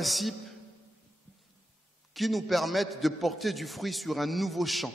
principes qui nous permettent de porter du fruit sur un nouveau champ.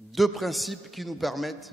Deux principes qui nous permettent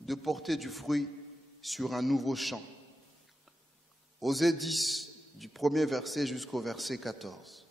de porter du fruit sur un nouveau champ. Osée 10, du premier verset jusqu'au verset 14.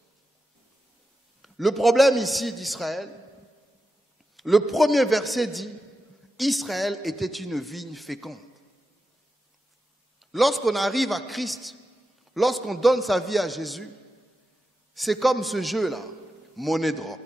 Le problème ici d'Israël, le premier verset dit, Israël était une vigne féconde. Lorsqu'on arrive à Christ, lorsqu'on donne sa vie à Jésus, c'est comme ce jeu-là, monnaie drop.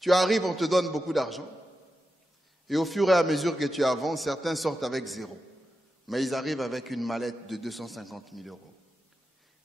Tu arrives, on te donne beaucoup d'argent. Et au fur et à mesure que tu avances, certains sortent avec zéro. Mais ils arrivent avec une mallette de 250 000 euros.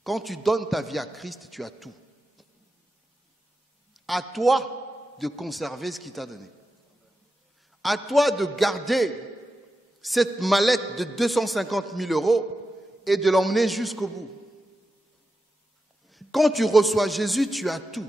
Quand tu donnes ta vie à Christ, tu as tout. À toi de conserver ce qu'il t'a donné. À toi de garder cette mallette de 250 000 euros et de l'emmener jusqu'au bout. Quand tu reçois Jésus, tu as tout.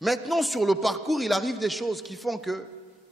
Maintenant, sur le parcours, il arrive des choses qui font que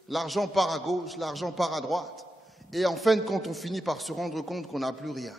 l'argent part à gauche, l'argent part à droite, et en fin de compte, on finit par se rendre compte qu'on n'a plus rien.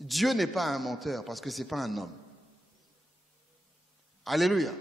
Dieu n'est pas un menteur parce que ce n'est pas un homme. Alléluia.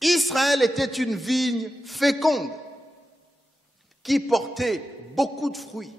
Israël était une vigne féconde qui portait beaucoup de fruits.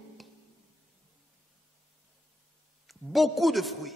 Beaucoup de fruits.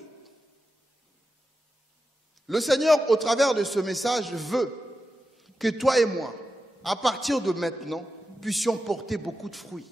Le Seigneur, au travers de ce message, veut que toi et moi, à partir de maintenant, puissions porter beaucoup de fruits.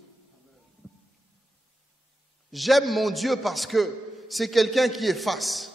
J'aime mon Dieu parce que c'est quelqu'un qui efface.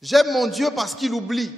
J'aime mon Dieu parce qu'il oublie.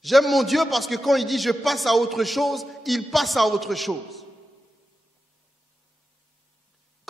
J'aime mon Dieu parce que quand il dit je passe à autre chose, il passe à autre chose.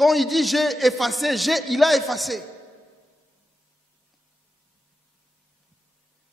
Quand il dit j'ai effacé, j'ai, il a effacé.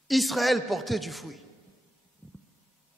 Israël portait du fruit.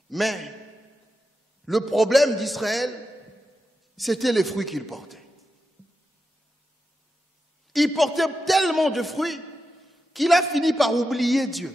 Mais le problème d'Israël, c'était les fruits qu'il portait. Il portait tellement de fruits qu'il a fini par oublier Dieu.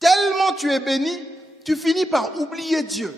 Tellement tu es béni, tu finis par oublier Dieu.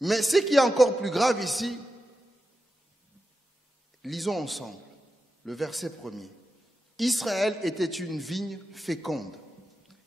Mais ce qui est encore plus grave ici, lisons ensemble le verset premier. Israël était une vigne féconde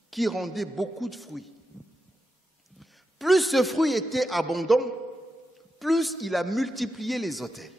qui rendait beaucoup de fruits. Plus ce fruit était abondant, plus il a multiplié les hôtels.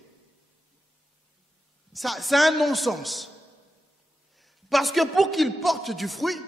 C'est un non-sens. Parce que pour qu'il porte du fruit,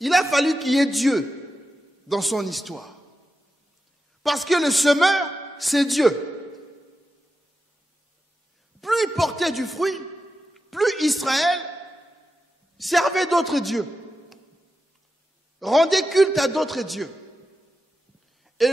il a fallu qu'il y ait Dieu dans son histoire. Parce que le semeur, c'est Dieu. Plus il portait du fruit, plus Israël servait d'autres dieux, rendait culte à d'autres dieux. Et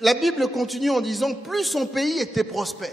la Bible continue en disant, plus son pays était prospère,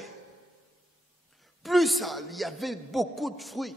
plus il y avait beaucoup de fruits,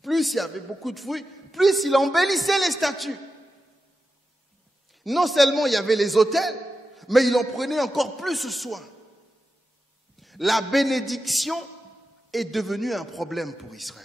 plus il y avait beaucoup de fruits, plus il embellissait les statues. Non seulement il y avait les hôtels, mais il en prenait encore plus soin. La bénédiction est devenue un problème pour Israël.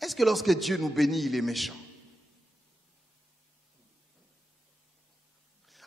Est-ce que lorsque Dieu nous bénit, il est méchant?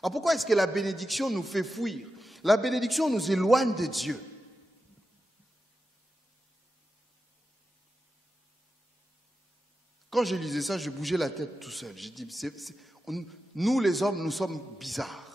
Alors pourquoi est-ce que la bénédiction nous fait fuir? La bénédiction nous éloigne de Dieu. Quand je lisais ça, je bougeais la tête tout seul. J'ai dit, nous les hommes, nous sommes bizarres.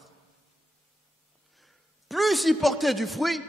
Plus ils portaient du fruit,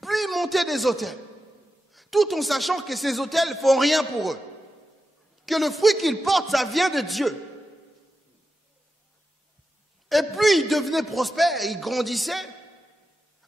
plus ils montaient des hôtels. Tout en sachant que ces hôtels font rien pour eux. Que le fruit qu'ils portent, ça vient de Dieu. Et plus ils devenaient prospères, ils grandissaient,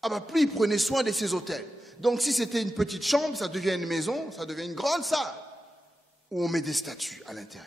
ah ben plus ils prenaient soin de ces hôtels. Donc si c'était une petite chambre, ça devient une maison, ça devient une grande salle où on met des statues à l'intérieur.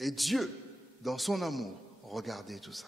Et Dieu, dans son amour, regardait tout ça.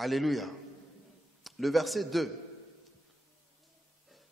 Alléluia. Le verset 2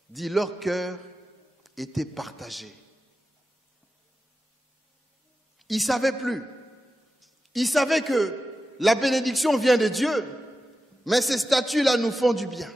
dit leur cœur était partagé. Ils ne savaient plus. Ils savaient que la bénédiction vient de Dieu, mais ces statues-là nous font du bien.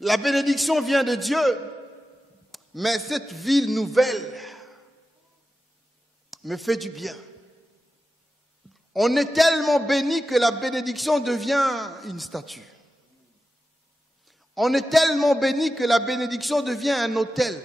La bénédiction vient de Dieu, Mais cette ville nouvelle me fait du bien. On est tellement béni que la bénédiction devient une statue. On est tellement béni que la bénédiction devient un hôtel.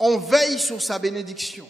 On veille sur sa bénédiction.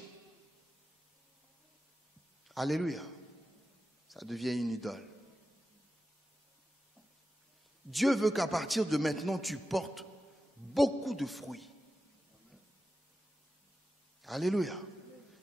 Alléluia. Ça devient une idole. Dieu veut qu'à partir de maintenant, tu portes beaucoup de fruits. Alléluia.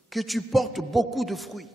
Que tu portes beaucoup de fruits.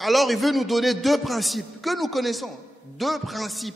Alors il veut nous donner deux principes que nous connaissons. Deux principes.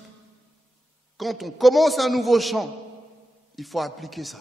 Quand on commence un nouveau chant, il faut appliquer ça.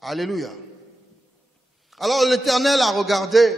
Alléluia. Alors l'Éternel a regardé,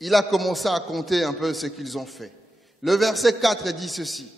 il a commencé à compter un peu ce qu'ils ont fait. Le verset 4 dit ceci.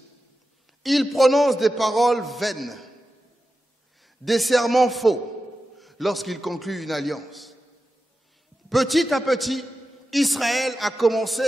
Il prononce des paroles vaines, des serments faux lorsqu'il conclut une alliance. Petit à petit, Israël a commencé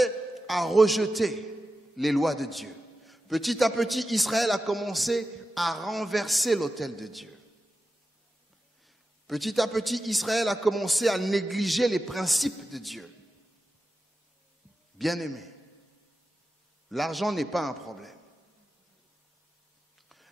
à rejeter les lois de Dieu. Petit à petit, Israël a commencé à renverser l'autel de Dieu. Petit à petit, Israël a commencé à négliger les principes de Dieu. Bien aimé, l'argent n'est pas un problème.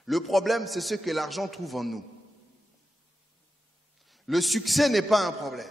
Le problème, c'est ce que l'argent trouve en nous. Le succès n'est pas un problème.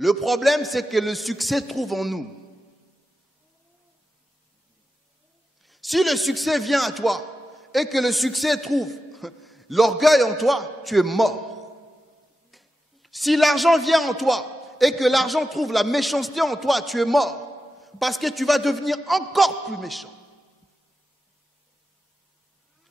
Le problème, c'est que le succès trouve en nous. Si le succès vient à toi et que le succès trouve l'orgueil en toi, tu es mort. Si l'argent vient en toi et que l'argent trouve la méchanceté en toi, tu es mort. Parce que tu vas devenir encore plus méchant.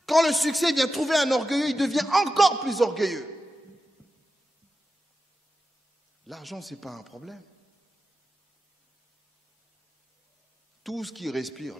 Quand le succès vient trouver un orgueilleux, il devient encore plus orgueilleux. L'argent, ce n'est pas un problème. Tout ce qui respire,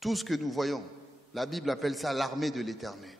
tout ce que nous voyons, la Bible appelle ça l'armée de l'éternel.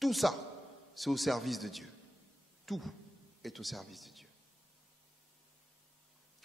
Tout ça, c'est au service de Dieu. Tout est au service de Dieu.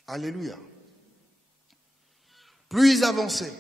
Alléluia. Plus ils avançaient,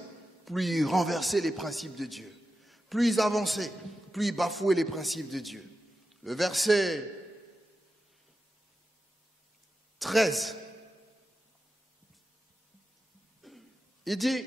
plus ils renversaient les principes de Dieu. Plus ils avançaient, plus ils bafouaient les principes de Dieu. Le verset 13, il dit,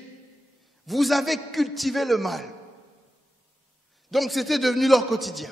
vous avez cultivé le mal. Donc c'était devenu leur quotidien.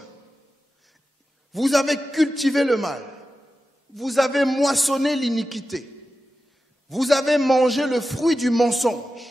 Vous avez cultivé le mal. Vous avez moissonné l'iniquité. Vous avez mangé le fruit du mensonge.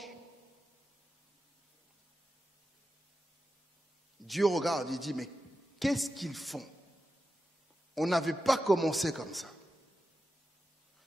Dieu regarde, il dit, mais qu'est-ce qu'ils font? On n'avait pas commencé comme ça.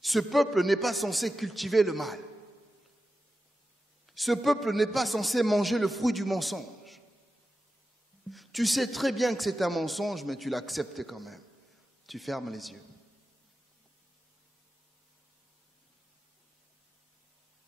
Ce peuple n'est pas censé cultiver le mal. Ce peuple n'est pas censé manger le fruit du mensonge. Tu sais très bien que c'est un mensonge, mais tu l'acceptes quand même. Tu fermes les yeux.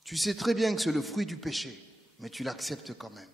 Tu sais très bien que c'est le fruit du péché, mais tu l'acceptes quand même.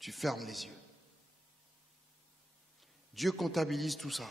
Tu fermes les yeux. Dieu comptabilise tout ça.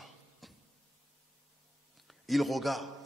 Il regarde.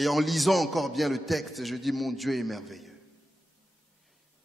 Et en lisant encore bien le texte, je dis, mon Dieu est merveilleux.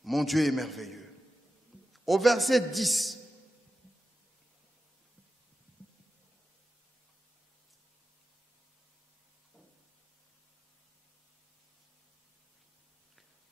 Mon Dieu est merveilleux. Au verset 10,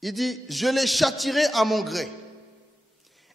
Il dit, je les châtirai à mon gré,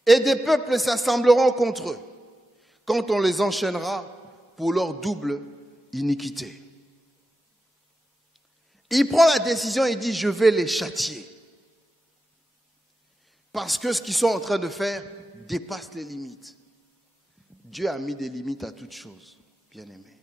et des peuples s'assembleront contre eux, quand on les enchaînera pour leur double iniquité. Il prend la décision et dit, je vais les châtier. Parce que ce qu'ils sont en train de faire dépasse les limites. Dieu a mis des limites à toutes choses, bien aimé.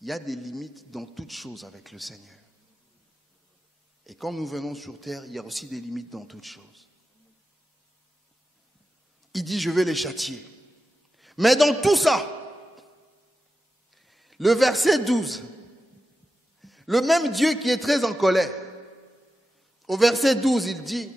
Il y a des limites dans toutes choses avec le Seigneur. Et quand nous venons sur terre, il y a aussi des limites dans toutes choses. Il dit, je vais les châtier. Mais dans tout ça, le verset 12, le même Dieu qui est très en colère, au verset 12, il dit,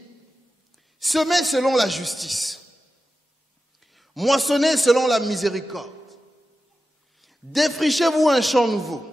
semez selon la justice, moissonnez selon la miséricorde, défrichez-vous un champ nouveau.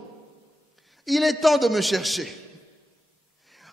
Il est temps de me chercher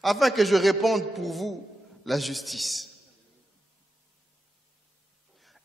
afin que je réponde pour vous la justice.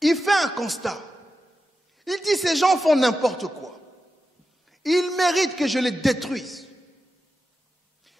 Il fait un constat. Il dit, ces gens font n'importe quoi. Ils méritent que je les détruise.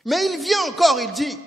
Mais il vient encore, il dit,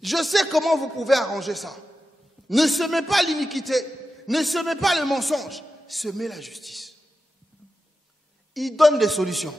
je sais comment vous pouvez arranger ça. Ne semez pas l'iniquité, ne semez pas le mensonge, semez la justice. Il donne des solutions.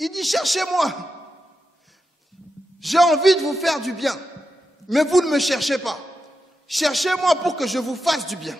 Il dit, cherchez-moi. J'ai envie de vous faire du bien, mais vous ne me cherchez pas. Cherchez-moi pour que je vous fasse du bien.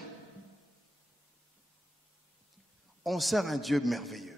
On sert un Dieu merveilleux.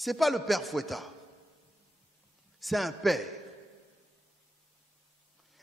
Ce n'est pas le Père Fouettard, c'est un Père.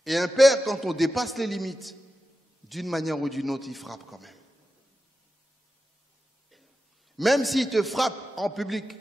Et un Père, quand on dépasse les limites, d'une manière ou d'une autre, il frappe quand même. Même s'il te frappe en public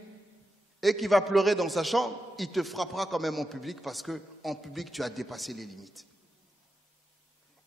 et qu'il va pleurer dans sa chambre, il te frappera quand même en public parce que en public tu as dépassé les limites.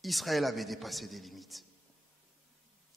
Israël avait dépassé des limites.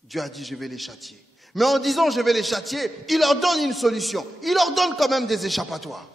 Dieu a dit je vais les châtier. Mais en disant je vais les châtier, il leur donne une solution. Il leur donne quand même des échappatoires.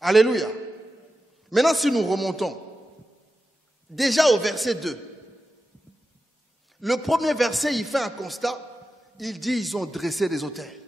Alléluia. Maintenant si nous remontons déjà au verset 2. Le premier verset, il fait un constat. Il dit ils ont dressé des hôtels.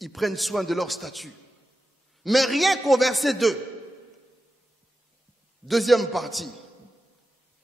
Ils prennent soin de leur statut. Mais rien qu'au verset 2, deuxième partie,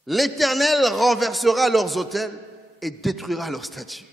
l'Éternel renversera leurs autels et détruira leurs statues.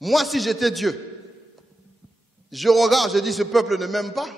Moi, si j'étais Dieu, je regarde, je dis, ce peuple ne m'aime pas.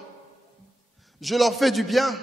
Je leur fais du bien,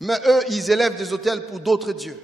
mais eux, ils élèvent des autels pour d'autres dieux.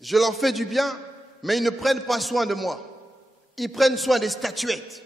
Je leur fais du bien, mais ils ne prennent pas soin de moi. Ils prennent soin des statuettes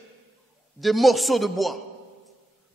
des morceaux de bois.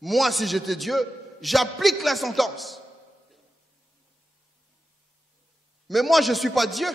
Moi, si j'étais Dieu, j'applique la sentence. Mais moi, je ne suis pas Dieu.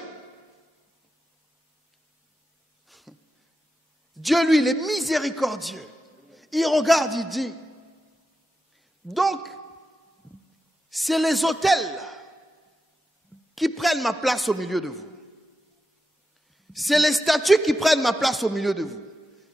Dieu, lui, il est miséricordieux. Il regarde, il dit, donc, c'est les hôtels qui prennent ma place au milieu de vous. C'est les statues qui prennent ma place au milieu de vous.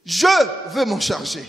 Je veux m'en charger.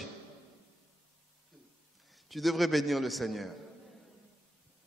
Tu devrais bénir le Seigneur.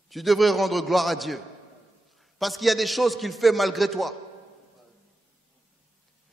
Tu devrais rendre gloire à Dieu. Parce qu'il y a des choses qu'il fait malgré toi.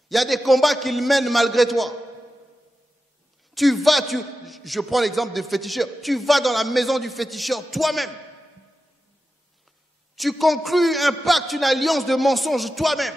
Il y a des combats qu'il mène malgré toi. Tu vas, tu, je prends l'exemple des féticheurs, tu vas dans la maison du féticheur toi-même. Tu conclus un pacte, une alliance de mensonges toi-même.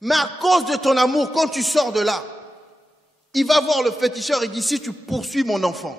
Mais à cause de ton amour, quand tu sors de là, il va voir le féticheur et dit, si tu poursuis mon enfant,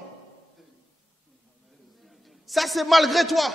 ça c'est malgré toi.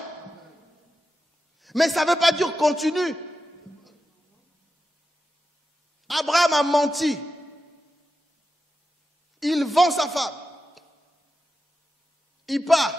Mais ça ne veut pas dire continue. Abraham a menti. Il vend sa femme. Il part.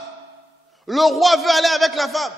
Le roi veut aller avec la femme.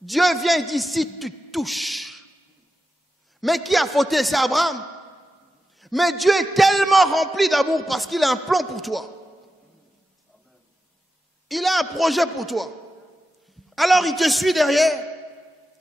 Dieu vient et dit, si tu touches. Mais qui a fauté? C'est Abraham. Mais Dieu est tellement rempli d'amour parce qu'il a un plan pour toi. Il a un projet pour toi. Alors il te suit derrière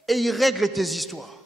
et il règle tes histoires.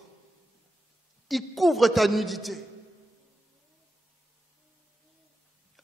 Il couvre ta nudité.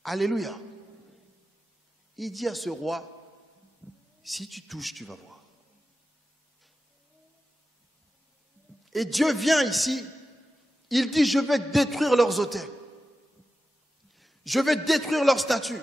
Alléluia. Il dit à ce roi, si tu touches, tu vas voir. Et Dieu vient ici il dit, je vais détruire leurs hôtels. Je vais détruire leurs statues.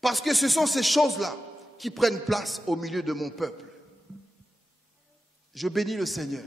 Parce que ce sont ces choses-là qui prennent place au milieu de mon peuple. Je bénis le Seigneur.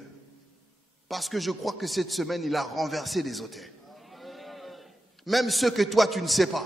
Parce que je crois que cette semaine, il a renversé des hôtels. Même ceux que toi, tu ne sais pas.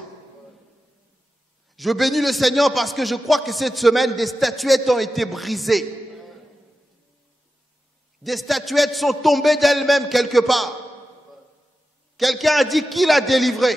Je bénis le Seigneur parce que je crois que cette semaine, des statuettes ont été brisées. Des statuettes sont tombées d'elles-mêmes quelque part. Quelqu'un a dit qui l'a délivré?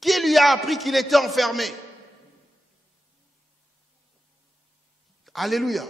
Qui lui a appris qu'il était enfermé? Alléluia.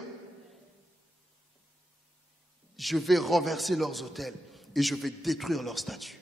Je vais renverser leurs hôtels et je vais détruire leurs statues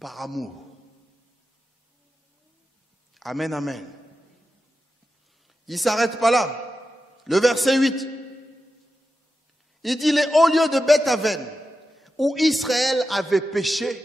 par amour. Amen, amen. Il ne s'arrête pas là. Le verset 8. Il dit les hauts lieux de Bethaven où Israël avait péché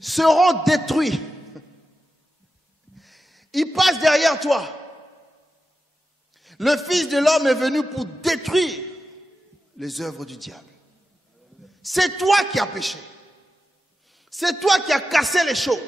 seront détruits. Il passe derrière toi. Le Fils de l'homme est venu pour détruire les œuvres du diable. C'est toi qui as péché. C'est toi qui as cassé les choses.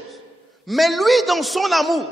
Mais lui, dans son amour,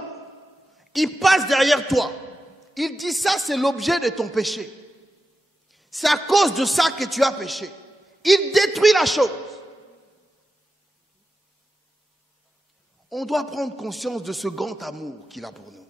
il passe derrière toi. Il dit ça, c'est l'objet de ton péché. C'est à cause de ça que tu as péché. Il détruit la chose. On doit prendre conscience de ce grand amour qu'il a pour nous.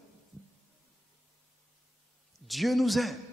Dieu nous aime.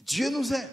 Dieu nous aime.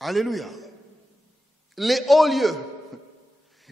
Alléluia. Les hauts lieux.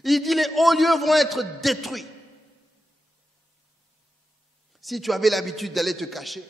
Il dit les hauts lieux vont être détruits. Si tu avais l'habitude d'aller te cacher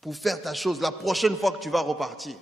pour faire ta chose, la prochaine fois que tu vas repartir,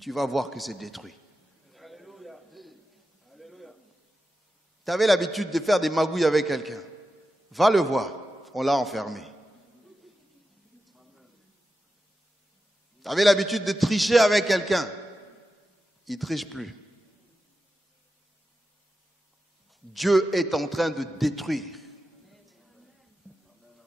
tu vas voir que c'est détruit. Tu avais l'habitude de faire des magouilles avec quelqu'un. Va le voir. On l'a enfermé. Tu avais l'habitude de tricher avec quelqu'un. Il ne triche plus. Dieu est en train de détruire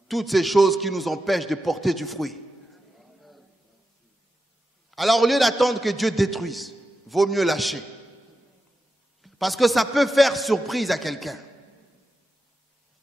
toutes ces choses qui nous empêchent de porter du fruit. Alors au lieu d'attendre que Dieu détruise, vaut mieux lâcher. Parce que ça peut faire surprise à quelqu'un.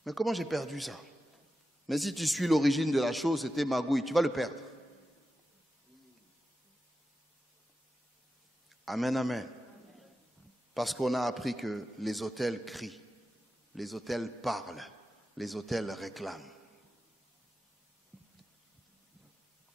Mais comment j'ai perdu ça? Mais si tu suis l'origine de la chose, c'était magouille, tu vas le perdre. Amen, amen. Parce qu'on a appris que les hôtels crient, les hôtels parlent, les hôtels réclament.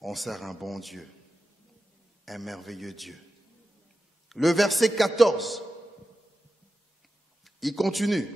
on sert un bon Dieu, un merveilleux Dieu. Le verset 14, il continue.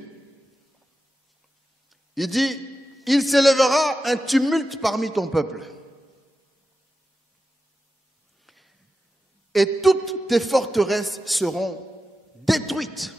Il dit, il s'élèvera un tumulte parmi ton peuple. Et toutes tes forteresses seront détruites.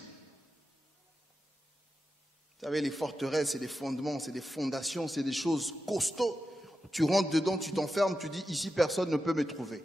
Vous savez, les forteresses, c'est des fondements, c'est des fondations, c'est des choses costauds. Tu rentres dedans, tu t'enfermes, tu dis ici personne ne peut me trouver.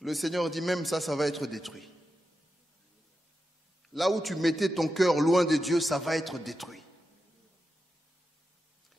Le Seigneur dit même ça, ça va être détruit. Là où tu mettais ton cœur loin de Dieu, ça va être détruit.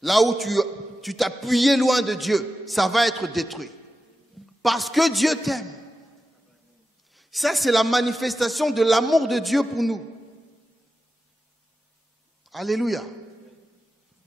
Là où tu t'appuyais loin de Dieu, ça va être détruit. Parce que Dieu t'aime. Ça, c'est la manifestation de l'amour de Dieu pour nous. Alléluia.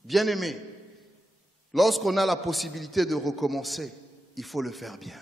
Bien-aimé, Lorsqu'on a la possibilité de recommencer, il faut le faire bien.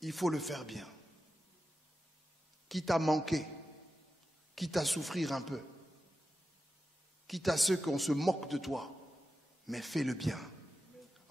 Il faut le faire bien. Quitte à manquer, quitte à souffrir un peu, quitte à ceux qu'on se moque de toi, mais fais le bien.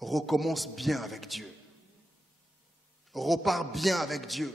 Recommence bien avec Dieu. Repars bien avec Dieu.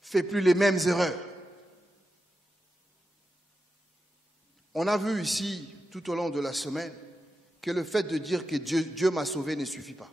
Fais plus les mêmes erreurs. On a vu ici tout au long de la semaine que le fait de dire que Dieu, Dieu m'a sauvé ne suffit pas.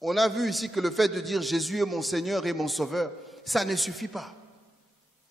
On a vu ici que le fait de dire Jésus est mon Seigneur et mon Sauveur, ça ne suffit pas.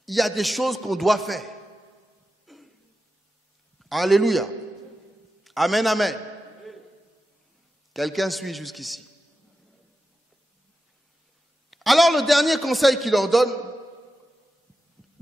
Il y a des choses qu'on doit faire. Alléluia. Amen, amen. Quelqu'un suit jusqu'ici. Alors le dernier conseil qu'il leur donne,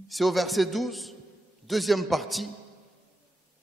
c'est au verset 12, deuxième partie.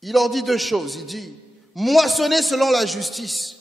Il leur dit deux choses. Il dit, moissonnez selon la justice,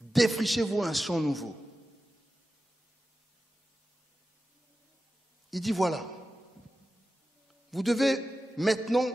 défrichez-vous un champ nouveau. Il dit, voilà, vous devez maintenant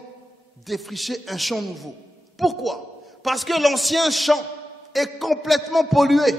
défricher un champ nouveau. Pourquoi? Parce que l'ancien champ est complètement pollué.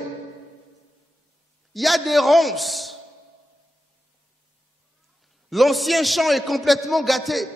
Il y a des ronces. L'ancien champ est complètement gâté.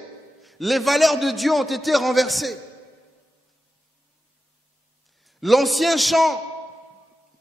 Les valeurs de Dieu ont été renversées. L'ancien champ,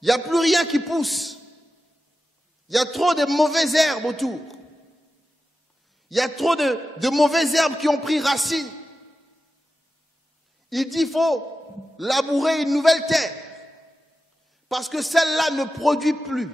il n'y a plus rien qui pousse. Il y a trop de mauvaises herbes autour. Il y a trop de, de mauvaises herbes qui ont pris racine. Il dit qu'il faut labourer une nouvelle terre. Parce que celle-là ne produit plus.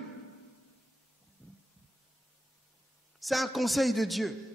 C'est un conseil de Dieu.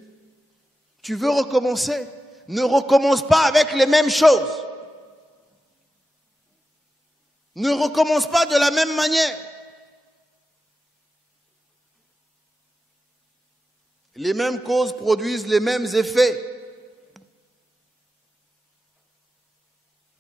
Tu veux recommencer? Ne recommence pas avec les mêmes choses. Ne recommence pas de la même manière. Les mêmes causes produisent les mêmes effets.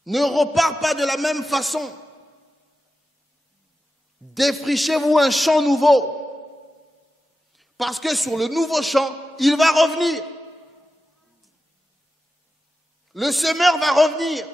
Ne repart pas de la même façon. Défrichez-vous un champ nouveau. Parce que sur le nouveau champ, il va revenir. Le semeur va revenir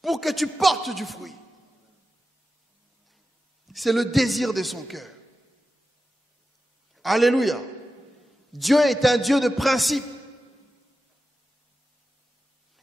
pour que tu portes du fruit. C'est le désir de son cœur. Alléluia. Dieu est un Dieu de principe.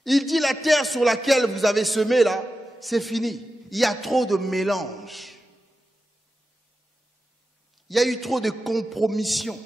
Il dit la terre sur laquelle vous avez semé là, c'est fini. Il y a trop de mélange. Il y a eu trop de compromission.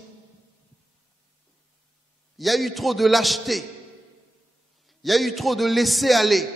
Il y a eu trop de lâcheté. Il y a eu trop de laisser aller.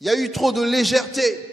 Il y a eu trop de légèreté.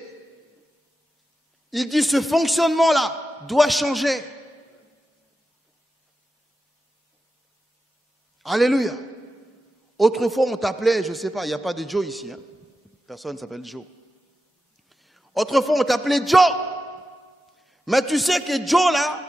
Il dit ce fonctionnement-là doit changer. Alléluia. Autrefois, on t'appelait, je ne sais pas, il n'y a pas de Joe ici. Hein? Personne ne s'appelle Joe. Autrefois, on t'appelait Joe. Mais tu sais que Joe, là,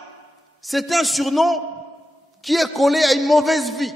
c'est un surnom qui est collé à une mauvaise vie.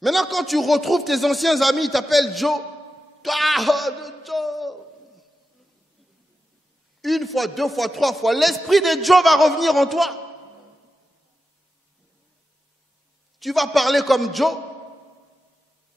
Maintenant, quand tu retrouves tes anciens amis, ils t'appellent Joe. Joe. Une fois, deux fois, trois fois, l'esprit de Joe va revenir en toi. Tu vas parler comme Joe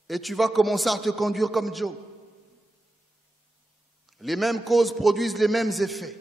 et tu vas commencer à te conduire comme Joe. Les mêmes causes produisent les mêmes effets.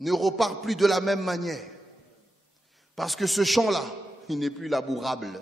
Ne repart plus de la même manière. Parce que ce champ-là, il n'est plus labourable.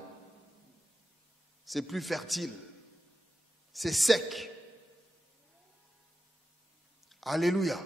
C'est plus fertile. C'est sec. Alléluia.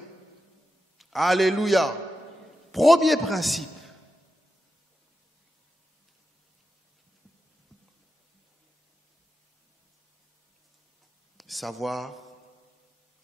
Alléluia. Premier principe. Savoir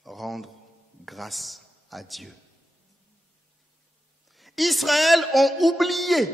rendre grâce à Dieu. Israël ont oublié.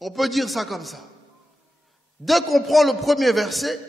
On peut dire ça comme ça. Dès qu'on prend le premier verset,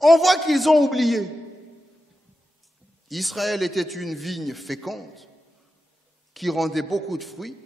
on voit qu'ils ont oublié. Israël était une vigne féconde qui rendait beaucoup de fruits.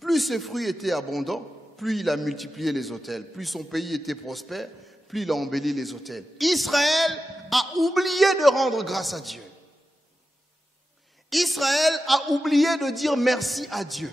Plus ses fruits étaient abondants, plus il a multiplié les hôtels. Plus son pays était prospère, plus il a embelli les hôtels. Israël a oublié de rendre grâce à Dieu. Israël a oublié de dire merci à Dieu.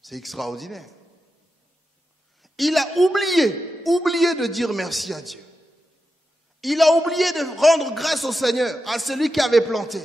C'est extraordinaire. Il a oublié, oublié de dire merci à Dieu. Il a oublié de rendre grâce au Seigneur, à celui qui avait planté.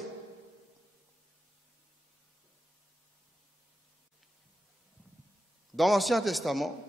Dans l'Ancien Testament,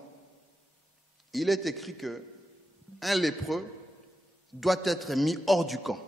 il est écrit que un lépreux doit être mis hors du camp.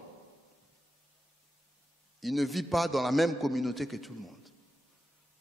Il ne vit pas dans la même communauté que tout le monde.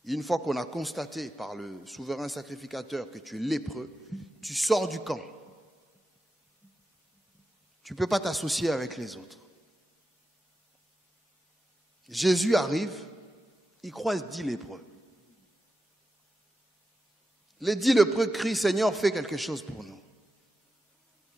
une fois qu'on a constaté par le souverain sacrificateur que tu es lépreux, tu sors du camp. Tu ne peux pas t'associer avec les autres. Jésus arrive, il croise dix lépreux. Les dix lépreux crient, Seigneur, fais quelque chose pour nous.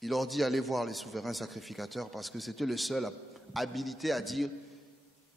Il leur dit allez voir les souverains sacrificateurs parce que c'était le seul habilité à dire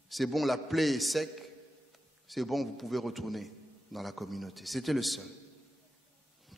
c'est bon, la plaie est sec, c'est bon, vous pouvez retourner dans la communauté. C'était le seul.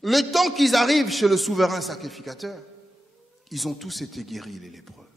Le temps qu'ils arrivent chez le souverain sacrificateur, ils ont tous été guéris, les lépreux.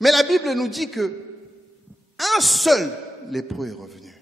Mais la Bible nous dit que un seul lépreux est revenu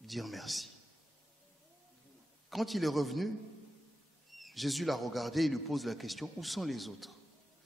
dire merci. Quand il est revenu, Jésus l'a regardé et lui pose la question, où sont les autres?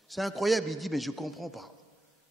C'est incroyable, il dit, mais je ne comprends pas.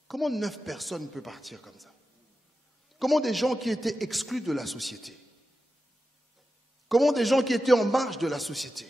Comment neuf personnes peuvent partir comme ça? Comment des gens qui étaient exclus de la société? Comment des gens qui étaient en marge de la société?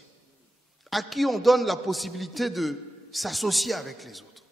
À qui on donne la possibilité de s'associer avec les autres?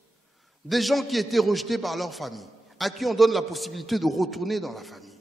Des gens qui étaient rejetés par leur famille, à qui on donne la possibilité de retourner dans la famille?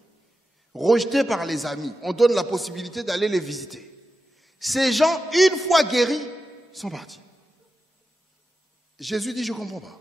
Rejetés par les amis, on donne la possibilité d'aller les visiter. Ces gens, une fois guéris, sont partis. Jésus dit, je ne comprends pas.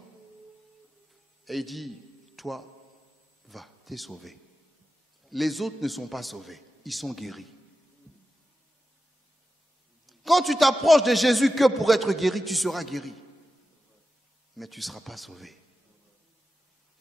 Et il dit, toi, va, t'es sauvé. Les autres ne sont pas sauvés, ils sont guéris. Quand tu t'approches de Jésus que pour être guéri, tu seras guéri. Mais tu ne seras pas sauvé.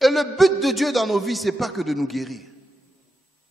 Et le but de Dieu dans nos vies, ce n'est pas que de nous guérir,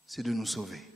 c'est de nous sauver.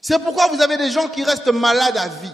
C'est pourquoi vous avez des gens qui restent malades à vie.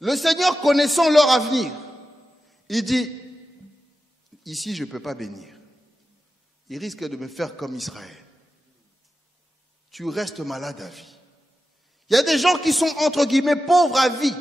Le Seigneur, connaissant leur avenir, il dit, ici je ne peux pas bénir. Il risque de me faire comme Israël. Tu restes malade à vie. Il y a des gens qui sont, entre guillemets, pauvres à vie.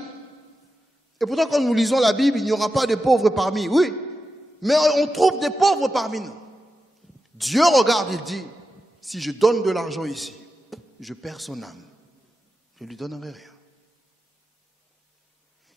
Et pourtant, quand nous lisons la Bible, il n'y aura pas de pauvres parmi. Oui, mais on trouve des pauvres parmi nous. Dieu regarde, il dit, si je donne de l'argent ici, je perds son âme. Je ne lui donnerai rien.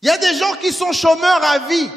Il y a des gens qui sont chômeurs à vie.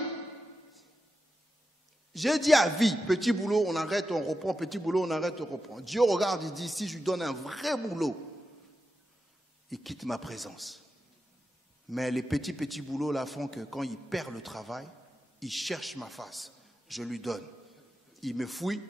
J'ai dit à vie, petit boulot, on arrête, on reprend, petit boulot, on arrête, on reprend. Dieu regarde, il dit, si je lui donne un vrai boulot, il quitte ma présence. Mais les petits, petits boulots là font que quand il perd le travail, il cherche ma face. Je lui donne. Il me fouille,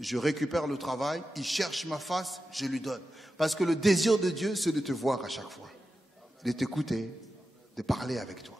je récupère le travail, il cherche ma face, je lui donne. Parce que le désir de Dieu, c'est de te voir à chaque fois, de t'écouter, de parler avec toi.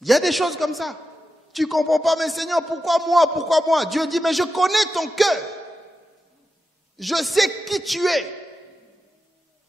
Il y a des choses comme ça. Tu comprends pas, mais Seigneur, pourquoi moi Pourquoi moi? Dieu dit, mais je connais ton cœur. Je sais qui tu es.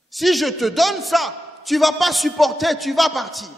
Si je te donne ça, tu vas pas supporter, tu vas partir.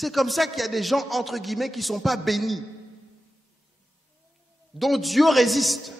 C'est comme ça qu'il y a des gens, entre guillemets, qui ne sont pas bénis, dont Dieu résiste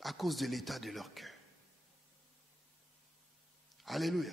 à cause de l'état de leur cœur. Alléluia.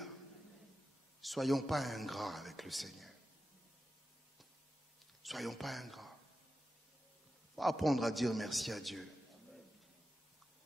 Soyons pas ingrats avec le Seigneur. Soyons pas ingrats. Il faut apprendre à dire merci à Dieu.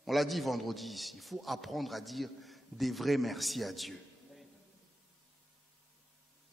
On l'a dit vendredi ici. Il faut apprendre à dire des vrais merci à Dieu.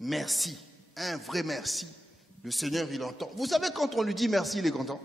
Merci, un vrai merci. Le Seigneur, il entend. Vous savez, quand on lui dit merci, il est content?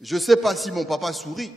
Je ne sais pas si mon papa sourit,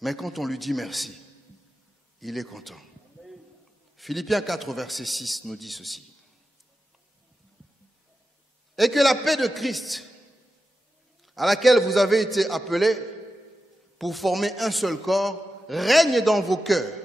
mais quand on lui dit merci, il est content. Philippiens 4, verset 6 nous dit ceci. Et que la paix de Christ, à laquelle vous avez été appelés pour former un seul corps, règne dans vos cœurs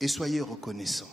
et soyez reconnaissants.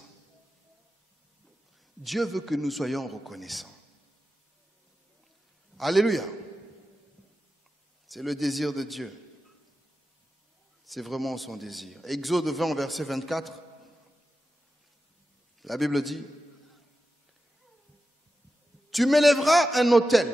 Dieu veut que nous soyons reconnaissants. Alléluia. C'est le désir de Dieu. C'est vraiment son désir. Exode 20, verset 24. La Bible dit, Tu m'élèveras un autel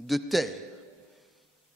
de terre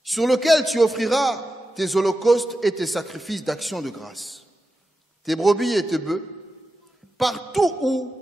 sur lequel tu offriras tes holocaustes et tes sacrifices d'action de grâce, tes brebis et tes bœufs. Partout où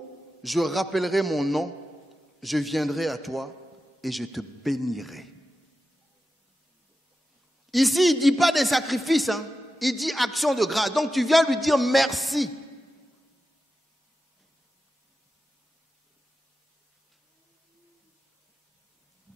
je rappellerai mon nom, je viendrai à toi et je te bénirai. Ici, il ne dit pas des sacrifices, hein. il dit action de grâce. Donc tu viens lui dire merci.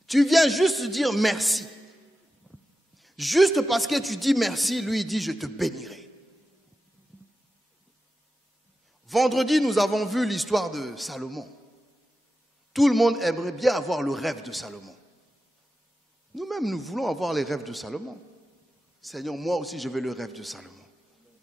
Tu viens juste dire merci. Juste parce que tu dis merci, lui il dit je te bénirai. Vendredi, nous avons vu l'histoire de Salomon. Tout le monde aimerait bien avoir le rêve de Salomon. Nous-mêmes, nous voulons avoir les rêves de Salomon. Seigneur, moi aussi, je veux le rêve de Salomon.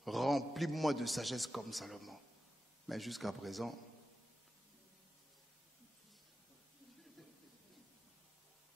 Remplis-moi de sagesse comme Salomon. Mais jusqu'à présent,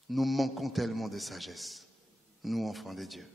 nous manquons tellement de sagesse, nous, enfants de Dieu.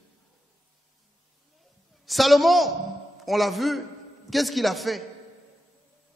Salomon, on l'a vu, qu'est-ce qu'il a fait?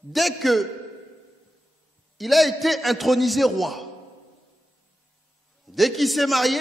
Dès que il a été intronisé roi, Dès qu'il s'est marié,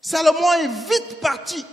Salomon est vite parti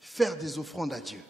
faire des offrandes à Dieu.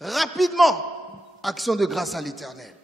Rapidement, action de grâce à l'Éternel.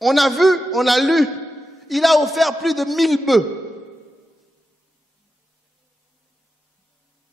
On a vu, on a lu, il a offert plus de mille bœufs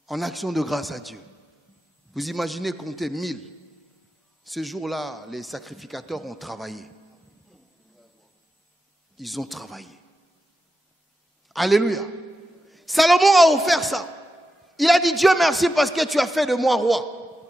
en action de grâce à Dieu. Vous imaginez compter mille. Ce jour-là, les sacrificateurs ont travaillé. Ils ont travaillé. Alléluia. Salomon a offert ça. Il a dit Dieu merci parce que tu as fait de moi roi.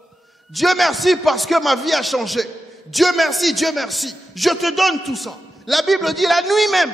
Dieu merci parce que ma vie a changé. Dieu merci, Dieu merci. Je te donne tout ça. La Bible dit la nuit même.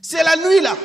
C'est la nuit là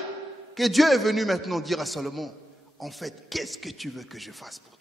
que Dieu est venu maintenant dire à Salomon, en fait, qu'est-ce que tu veux que je fasse pour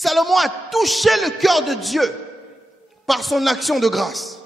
Salomon a touché le cœur de Dieu par son action de grâce.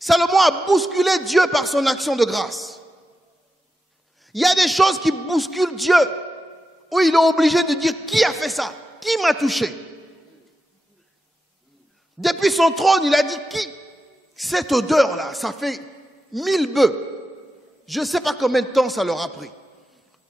Salomon a bousculé Dieu par son action de grâce. Il y a des choses qui bousculent Dieu, où il est obligé de dire qui a fait ça? Qui m'a touché? Depuis son trône, il a dit qui? Cette odeur-là, ça fait mille bœufs. Je ne sais pas combien de temps ça leur a pris.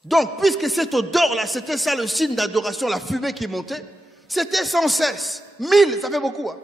Donc, puisque cette odeur-là, c'était ça le signe d'adoration, la fumée qui montait, c'était sans cesse. Mille, ça fait beaucoup. Hein.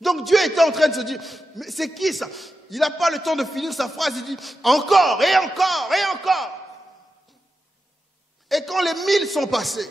Donc Dieu était en train de se dire, mais c'est qui ça? Il n'a pas le temps de finir sa phrase, il dit, encore et encore et encore. Et quand les mille sont passés,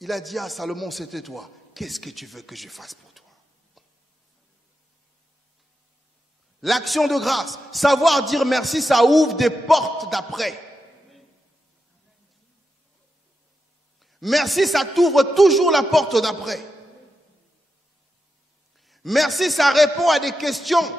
il a dit à Salomon, c'était toi. Qu'est-ce que tu veux que je fasse pour toi? L'action de grâce, savoir dire merci, ça ouvre des portes d'après. Merci, ça t'ouvre toujours la porte d'après. Merci, ça répond à des questions.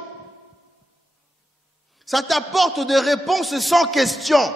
Ça t'apporte des réponses sans question.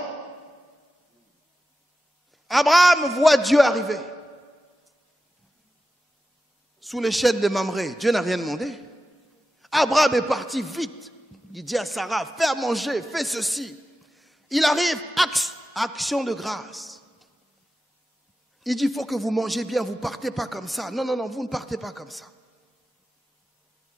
Abraham voit Dieu arriver sous les chaînes de Mamré. Dieu n'a rien demandé. Abraham est parti vite. Il dit à Sarah, fais à manger, fais ceci. Il arrive, action de grâce. Il dit, il faut que vous mangez bien, vous partez pas comme ça. Non, non, non, vous ne partez pas comme ça.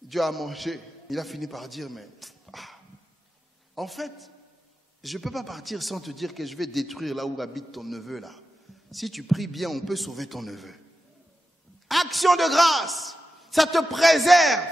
Dieu a mangé. Il a fini par dire, mais ah, en fait, je ne peux pas partir sans te dire que je vais détruire là où habite ton neveu là. Si tu pries bien, on peut sauver ton neveu. Action de grâce, ça te préserve.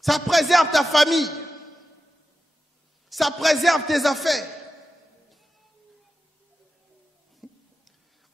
Ça préserve ta famille. Ça préserve tes affaires.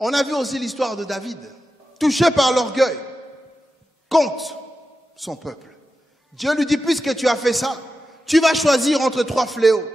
On a vu aussi l'histoire de David, touché par l'orgueil, contre son peuple. Dieu lui dit, puisque tu as fait ça, tu vas choisir entre trois fléaux.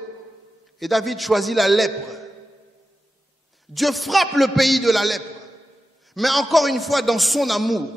Et David choisit la lèpre. Dieu frappe le pays de la lèpre. Mais encore une fois, dans son amour,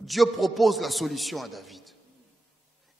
Dieu propose la solution à David.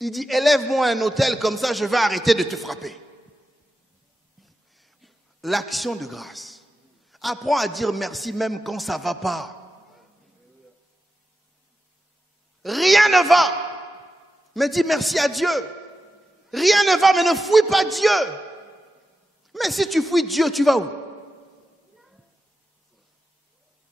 Il dit, élève-moi un hôtel, comme ça je vais arrêter de te frapper. L'action de grâce. Apprends à dire merci même quand ça va pas. Rien ne va. Mais dis merci à Dieu. Rien ne va, mais ne fouille pas Dieu. Mais si tu fouilles Dieu, tu vas où?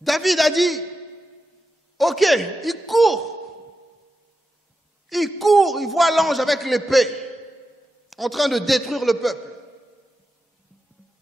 David a dit, ok, il court. Il court, il voit l'ange avec l'épée en train de détruire le peuple.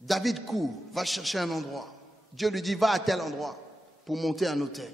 David court, va chercher un endroit. Dieu lui dit, va à tel endroit pour monter un hôtel.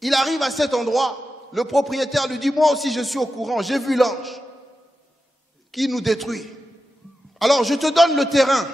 Il arrive à cet endroit, le propriétaire lui dit, moi aussi je suis au courant, j'ai vu l'ange qui nous détruit. Alors je te donne le terrain.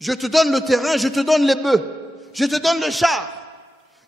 Je te donne le terrain, je te donne les bœufs, je te donne le char,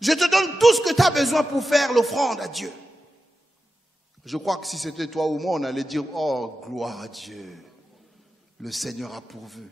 je te donne tout ce que tu as besoin pour faire l'offrande à Dieu. Je crois que si c'était toi ou moi, on allait dire, oh, gloire à Dieu, le Seigneur a pourvu.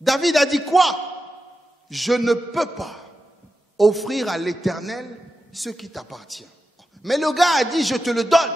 David a dit quoi? Je ne peux pas offrir à l'Éternel ce qui t'appartient. Mais le gars a dit, je te le donne.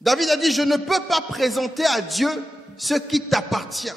David a dit, je ne peux pas présenter à Dieu ce qui t'appartient.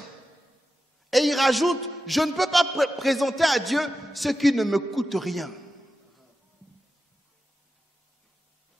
Et il rajoute, je ne peux pas présenter à Dieu ce qui ne me coûte rien.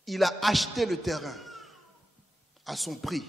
Il a acheté le terrain à son prix,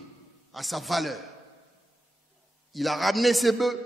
à sa valeur. Il a ramené ses bœufs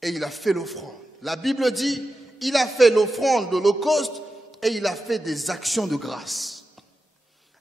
et il a fait l'offrande. La Bible dit, il a fait l'offrande de l'Holocauste et il a fait des actions de grâce.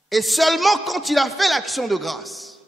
Et seulement quand il a fait l'action de grâce,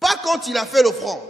pas quand il a fait l'offrande.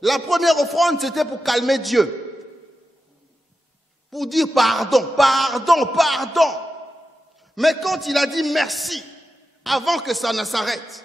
La première offrande, c'était pour calmer Dieu. Pour dire pardon, pardon, pardon. Mais quand il a dit merci, avant que ça ne s'arrête,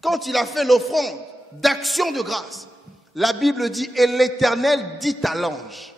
quand il a fait l'offrande d'action de grâce, la Bible dit, et l'Éternel dit à l'ange,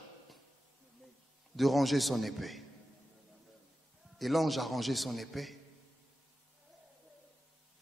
de ranger son épée. Et l'ange a rangé son épée.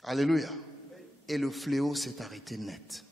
Alléluia. Et le fléau s'est arrêté net.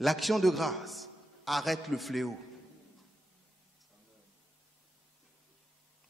L'action de grâce arrête le fléau.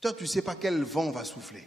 Toi, tu ne sais pas quel vent va souffler.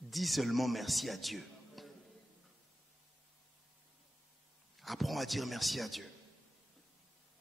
Dis seulement merci à Dieu. Apprends à dire merci à Dieu.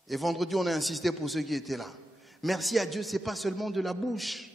Et vendredi, on a insisté pour ceux qui étaient là. Merci à Dieu, ce n'est pas seulement de la bouche.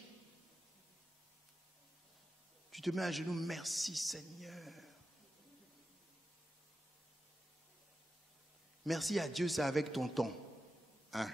Tu te mets à genoux, merci Seigneur. Merci à Dieu, c'est avec ton temps. Un.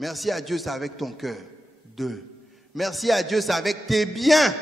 Merci à Dieu, c'est avec ton cœur. Deux. Merci à Dieu, c'est avec tes biens.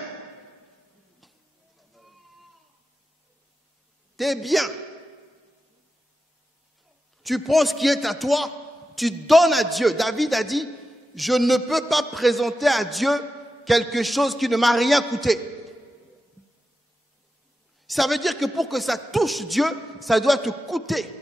Tes biens. Tu prends ce qui est à toi, tu donnes à Dieu. David a dit, je ne peux pas présenter à Dieu quelque chose qui ne m'a rien coûté. Ça veut dire que pour que ça touche Dieu, ça doit te coûter.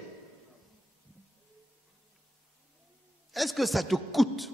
Est-ce que ça te coûte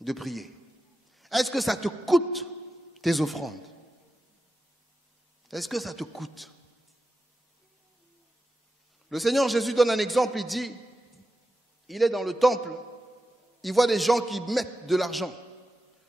de prier? Est-ce que ça te coûte tes offrandes? Est-ce que ça te coûte? Le Seigneur Jésus donne un exemple, il dit, il est dans le temple, il voit des gens qui mettent de l'argent,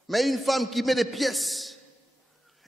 mais une femme qui met des pièces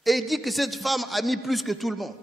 et il dit que cette femme a mis plus que tout le monde.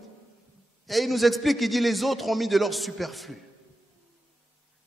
Et il nous explique, il dit, les autres ont mis de leur superflu.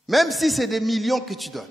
Même si c'est des millions que tu donnes,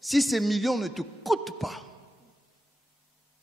si ces millions ne te coûtent pas,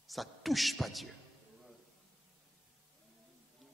ça ne touche pas Dieu.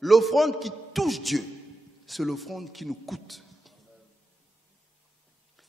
L'offrande qui touche Dieu, c'est l'offrande qui nous coûte.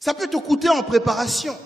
Ça peut te coûter en préparation.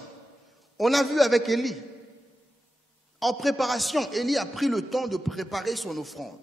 On a vu avec Élie. En préparation, Élie a pris le temps de préparer son offrande.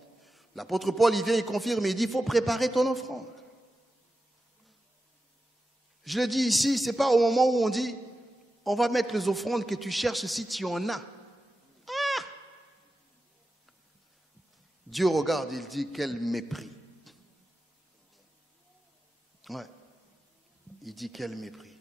L'apôtre Paul, il vient, il confirme, il dit, il faut préparer ton offrande. Je le dis ici, ce n'est pas au moment où on dit, on va mettre les offrandes que tu cherches si tu en as. Ah Dieu regarde, il dit, quel mépris. Ouais. Il dit, quel mépris.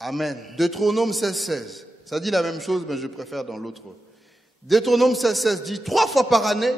Amen. Deutéronome 16, 16. Ça dit la même chose, mais je préfère dans l'autre. Deutéronome 16, 16 dit, trois fois par année,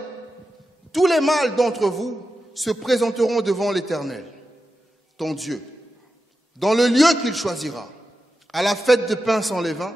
tous les mâles d'entre vous se présenteront devant l'Éternel, ton Dieu, dans le lieu qu'il choisira, à la fête de pain sans levain,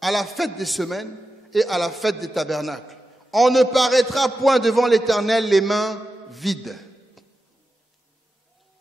à la fête des semaines et à la fête des tabernacles. On ne paraîtra point devant l'Éternel les mains vides.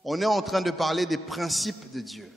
On est en train de parler des principes de Dieu.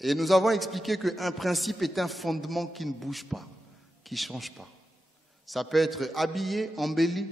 Et nous avons expliqué qu'un principe est un fondement qui ne bouge pas, qui ne change pas. Ça peut être habillé, embelli,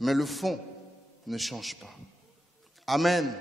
mais le fond ne change pas. Amen.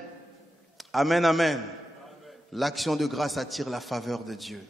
Amen, amen. L'action de grâce attire la faveur de Dieu.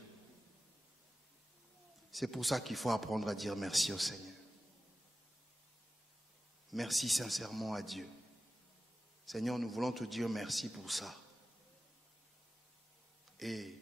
C'est pour ça qu'il faut apprendre à dire merci au Seigneur. Merci sincèrement à Dieu. Seigneur, nous voulons te dire merci pour ça. Et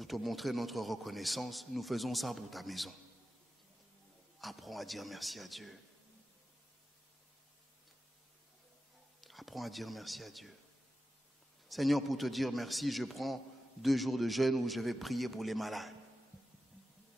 pour te montrer notre reconnaissance, nous faisons ça pour ta maison. Apprends à dire merci à Dieu. Apprends à dire merci à Dieu. Seigneur, pour te dire merci, je prends deux jours de jeûne où je vais prier pour les malades.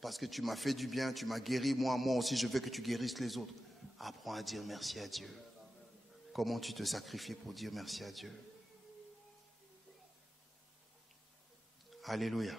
Parce que tu m'as fait du bien, tu m'as guéri, moi, moi aussi, je veux que tu guérisses les autres. Apprends à dire merci à Dieu. Comment tu te sacrifies pour dire merci à Dieu? Alléluia.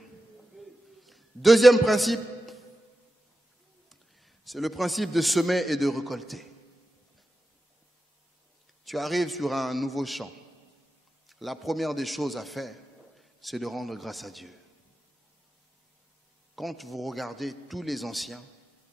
Deuxième principe, c'est le principe de semer et de récolter. Tu arrives sur un nouveau champ. La première des choses à faire, c'est de rendre grâce à Dieu. Quand vous regardez tous les anciens,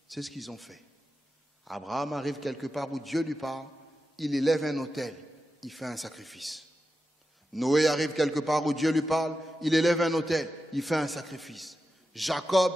c'est ce qu'ils ont fait. Abraham arrive quelque part où Dieu lui parle, il élève un autel, il fait un sacrifice. Noé arrive quelque part où Dieu lui parle, il élève un autel, il fait un sacrifice. Jacob,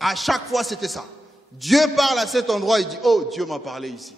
à chaque fois c'était ça. Dieu parle à cet endroit, il dit, oh, Dieu m'a parlé ici.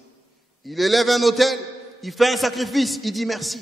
Il élève un autel, il fait un sacrifice, il dit merci.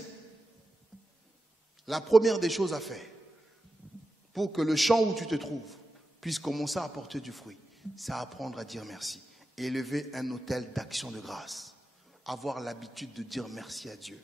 La première des choses à faire pour que le champ où tu te trouves puisse commencer à apporter du fruit, c'est apprendre à dire merci. Élever un autel d'action de grâce. Avoir l'habitude de dire merci à Dieu.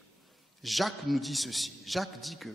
Jacques nous dit ceci. Jacques dit que,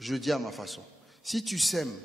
je dis à ma façon, si tu sèmes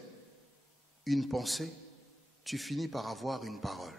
une pensée, tu finis par avoir une parole.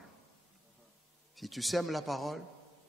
Si tu sèmes la parole,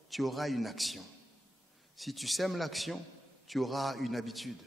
tu auras une action. Si tu sèmes l'action, tu auras une habitude.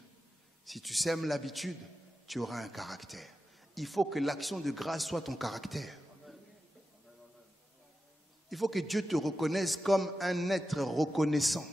Si tu sèmes l'habitude, tu auras un caractère. Il faut que l'action de grâce soit ton caractère. Il faut que Dieu te reconnaisse comme un être reconnaissant.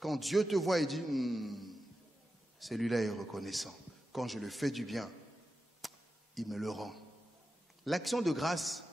Quand Dieu te voit, il dit, hmm, celui-là est reconnaissant. Quand je le fais du bien, il me le rend. L'action de grâce,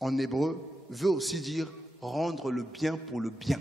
en hébreu, veut aussi dire rendre le bien pour le bien.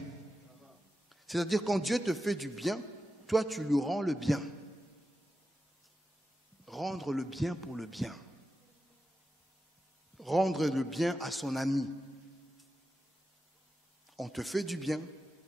C'est-à-dire quand Dieu te fait du bien, toi tu lui rends le bien. Rendre le bien pour le bien. Rendre le bien à son ami. On te fait du bien,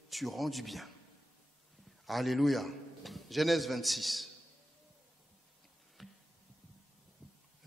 tu rends du bien. Alléluia. Genèse 26.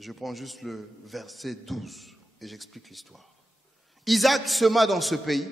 Je prends juste le verset 12 et j'explique l'histoire. Isaac sema dans ce pays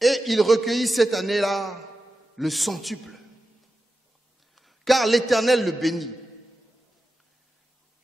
et il recueillit cette année-là le centuple, car l'Éternel le bénit.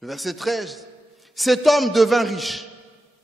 Le verset 13, cet homme devint riche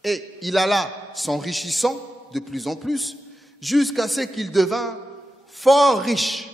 et il alla s'enrichissant de plus en plus jusqu'à ce qu'il devint fort riche.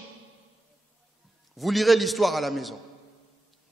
Vous lirez l'histoire à la maison.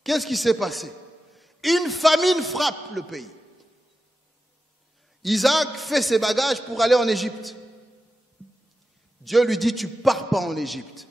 Qu'est-ce qui s'est passé? Une famine frappe le pays. Isaac fait ses bagages pour aller en Égypte. Dieu lui dit, tu pars pas en Égypte.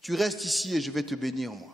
Tu restes ici et je vais te bénir, moi.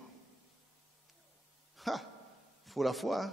Il faut la foi. Hein.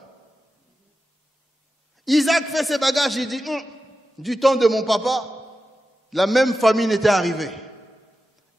Isaac fait ses bagages, il dit, hum, du temps de mon papa, la même famine était arrivée.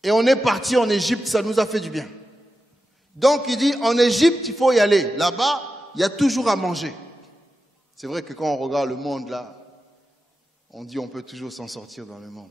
Et on est parti en Égypte, ça nous a fait du bien. Donc il dit, en Égypte, il faut y aller. Là-bas, il y a toujours à manger. C'est vrai que quand on regarde le monde là, on dit on peut toujours s'en sortir dans le monde.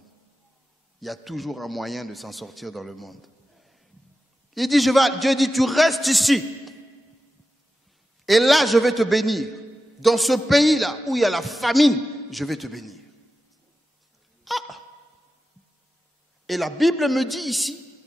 Il y a toujours un moyen de s'en sortir dans le monde. Il dit, je vais, Dieu dit, tu restes ici. Et là, je vais te bénir. Dans ce pays-là où il y a la famine, je vais te bénir. Ah. Et la Bible me dit ici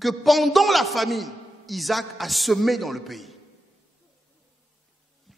que pendant la famine, Isaac a semé dans le pays.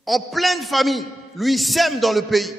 En pleine famine, lui sème dans le pays.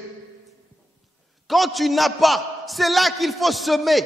Quand tu n'as pas, c'est là qu'il faut semer.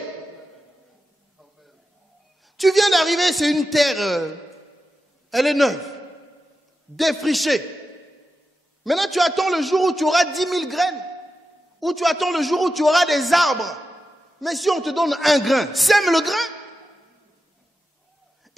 Tu viens d'arriver, c'est une terre, euh, elle est neuve, défrichée. Maintenant, tu attends le jour où tu auras 10 000 graines, ou tu attends le jour où tu auras des arbres. Mais si on te donne un grain, sème le grain.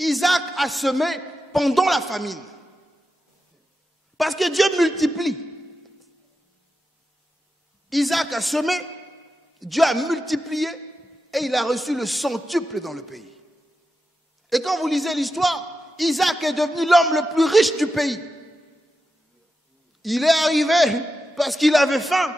Isaac a semé pendant la famine. Parce que Dieu multiplie. Isaac a semé, Dieu a multiplié et il a reçu le centuple dans le pays. Et quand vous lisez l'histoire, Isaac est devenu l'homme le plus riche du pays. Il est arrivé parce qu'il avait faim,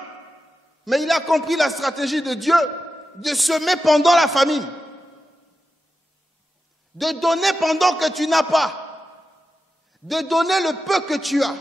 mais il a compris la stratégie de Dieu de semer pendant la famine de donner pendant que tu n'as pas, de donner le peu que tu as.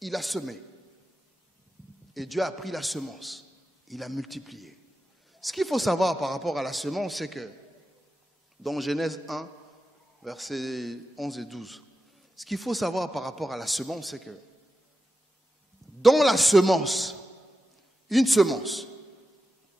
Il a semé. Et Dieu a pris la semence. Il a multiplié. Ce qu'il faut savoir par rapport à la semence, c'est que dans Genèse 1, versets 11 et 12, ce qu'il faut savoir par rapport à la semence, c'est que dans la semence, une semence,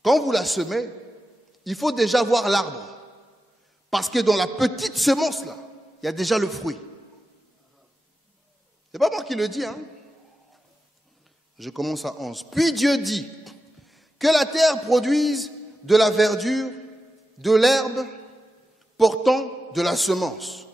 quand vous la semez, il faut déjà voir l'arbre. Parce que dans la petite semence, là, il y a déjà le fruit. C'est pas moi qui le dis, hein. Je commence à 11. Puis Dieu dit que la terre produise de la verdure, de l'herbe portant de la semence,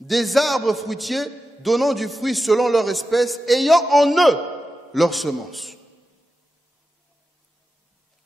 des arbres fruitiers donnant du fruit selon leur espèce, ayant en eux leur semence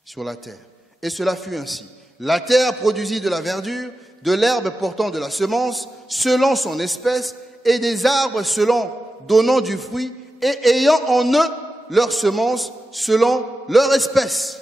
sur la terre. Et cela fut ainsi. La terre produisit de la verdure, de l'herbe portant de la semence selon son espèce, et des arbres selon donnant du fruit, et ayant en eux leur semence selon leur espèce.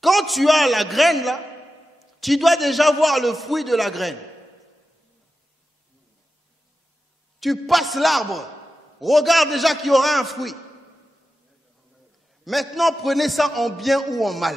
Quand tu as la graine là, tu dois déjà voir le fruit de la graine. Tu passes l'arbre, regarde déjà qu'il y aura un fruit. Maintenant, prenez ça en bien ou en mal.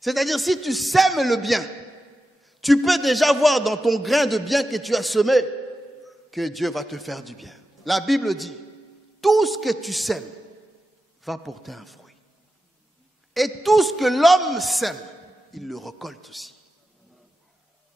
C'est-à-dire, si tu sèmes le bien, tu peux déjà voir dans ton grain de bien que tu as semé que Dieu va te faire du bien. La Bible dit, tout ce que tu sèmes va porter un fruit. Et tout ce que l'homme sème, il le récolte aussi.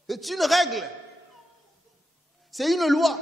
C'est une règle. C'est une loi.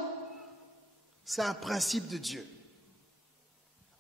C'est un principe de Dieu.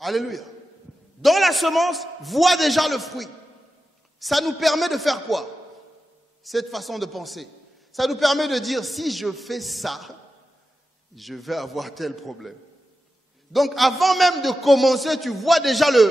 Alléluia. Dans la semence, vois déjà le fruit. Ça nous permet de faire quoi? Cette façon de penser. Ça nous permet de dire, si je fais ça, je vais avoir tel problème. Donc avant même de commencer, tu vois déjà le...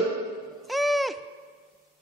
Hmm,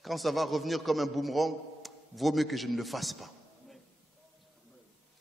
quand ça va revenir comme un boomerang, vaut mieux que je ne le fasse pas.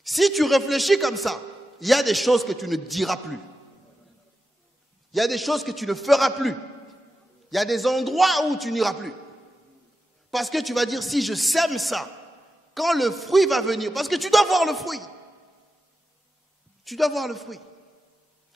Si tu réfléchis comme ça, il y a des choses que tu ne diras plus. Il y a des choses que tu ne feras plus. Il y a des endroits où tu n'iras plus. Parce que tu vas dire, si je sème ça, quand le fruit va venir, parce que tu dois voir le fruit. Tu dois voir le fruit.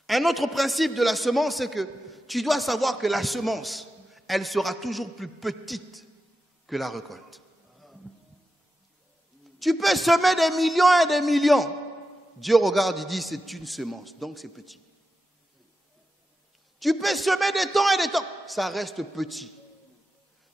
Un autre principe de la semence, c'est que tu dois savoir que la semence, elle sera toujours plus petite que la récolte. Tu peux semer des millions et des millions. Dieu regarde, il dit, c'est une semence, donc c'est petit. Tu peux semer des temps et des temps, ça reste petit.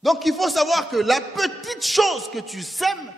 Donc il faut savoir que la petite chose que tu sèmes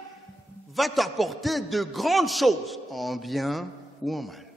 va t'apporter de grandes choses, en bien ou en mal.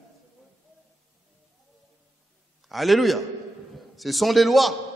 Alléluia. Ce sont des lois.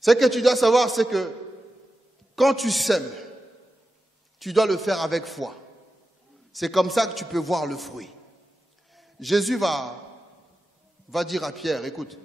Ce que tu dois savoir, c'est que quand tu sèmes, tu dois le faire avec foi. C'est comme ça que tu peux voir le fruit. Jésus va, va dire à Pierre, écoute,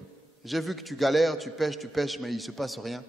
j'ai vu que tu galères, tu pêches, tu pêches, mais il ne se passe rien.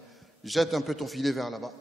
Jette un peu ton filet vers là-bas.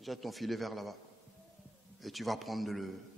Jette ton filet vers là-bas. Et tu vas prendre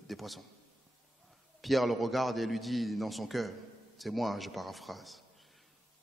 des poissons. Pierre le regarde et lui dit dans son cœur, c'est moi, je paraphrase.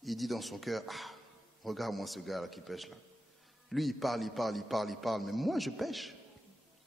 Il dit dans son cœur, ah, Regarde-moi ce gars-là qui pêche là. Lui, il parle, il parle, il parle, il parle. Mais moi, je pêche.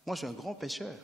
Moi, je suis un grand pêcheur.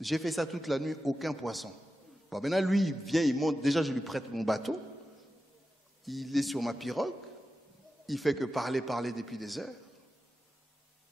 J'ai fait ça toute la nuit, aucun poisson. Bon, maintenant, lui, il vient, il monte. Déjà, je lui prête mon bateau. Il est sur ma pirogue. Il fait que parler, parler depuis des heures.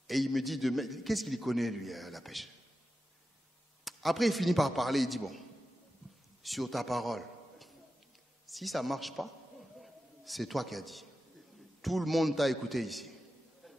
Et il me dit, de... qu'est-ce qu'il connaît, lui, à la pêche? Après, il finit par parler. Il dit, bon, sur ta parole, si ça ne marche pas, c'est toi qui as dit. Tout le monde t'a écouté ici.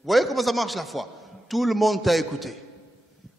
Vous voyez comment ça marche la foi? Tout le monde t'a écouté.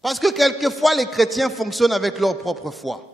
Parce que quelquefois, les chrétiens fonctionnent avec leur propre foi.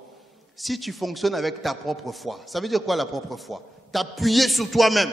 Si tu fonctionnes avec ta propre foi, ça veut dire quoi la propre foi? T'appuyer sur toi-même.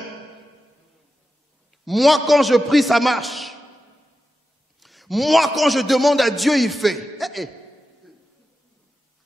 Moi, quand je prie, ça marche. Moi, quand je demande à Dieu, il fait. Eh, eh.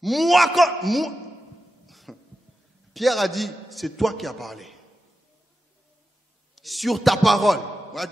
Moi, quand... Pierre a dit, c'est toi qui as parlé sur ta parole.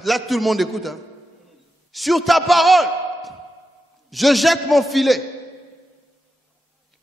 Là, tout le monde écoute. Hein. Sur ta parole, je jette mon filet.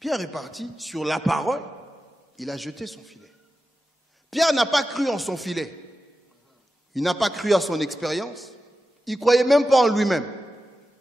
Pierre est parti sur la parole. Il a jeté son filet. Pierre n'a pas cru en son filet. Il n'a pas cru à son expérience. Il croyait même pas en lui-même.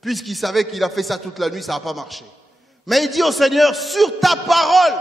Puisqu'il savait qu'il a fait ça toute la nuit, ça n'a pas marché. Mais il dit au Seigneur, sur ta parole,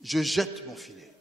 je jette mon filet.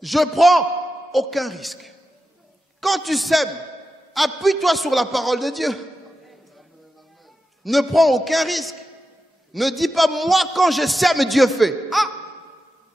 Je prends aucun risque. Quand tu sèmes, appuie-toi sur la parole de Dieu. Ne prends aucun risque. Ne dis pas, moi, quand je sème, Dieu fait. Ah,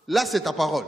là, c'est ta parole.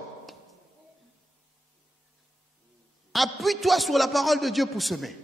Appuie-toi sur la parole de Dieu pour semer.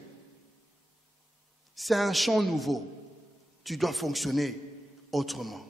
C'est un champ nouveau. Tu dois fonctionner autrement.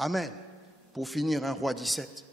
Amen. Pour finir, un roi 17.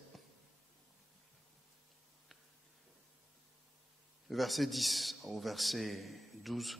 verset 10 au verset 12.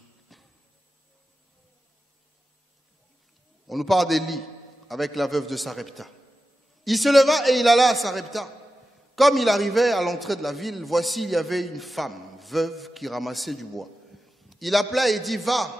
On nous parle d'Élie avec la veuve de Sarepta. Il se leva et il alla à Sarepta. Comme il arrivait à l'entrée de la ville, voici, il y avait une femme, veuve, qui ramassait du bois. Il appela et dit, va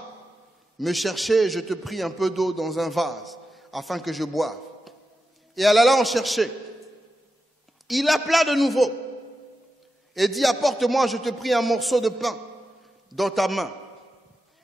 me chercher, je te prie, un peu d'eau dans un vase, afin que je boive. Et elle alla en chercher. Il appela de nouveau et dit, apporte-moi, je te prie, un morceau de pain dans ta main.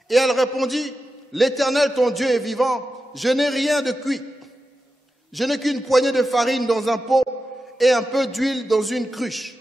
Et elle répondit, l'Éternel, ton Dieu est vivant, je n'ai rien de cuit. Je n'ai qu'une poignée de farine dans un pot et un peu d'huile dans une cruche.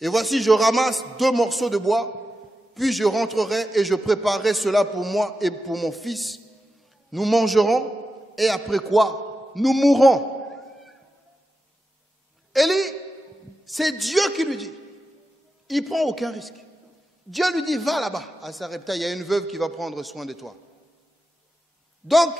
Et voici, je ramasse deux morceaux de bois, puis je rentrerai et je préparerai cela pour moi et pour mon fils. Nous mangerons et après quoi nous mourrons. Élie, c'est Dieu qui lui dit, il prend aucun risque. Dieu lui dit, va là-bas, à Sarepta, il y a une veuve qui va prendre soin de toi. Donc,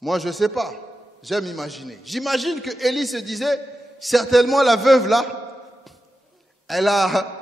moi je ne sais pas, j'aime imaginer. J'imagine que Élie se disait, certainement la veuve là, elle a,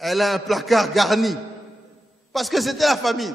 elle a un placard garni. Parce que c'était la famine.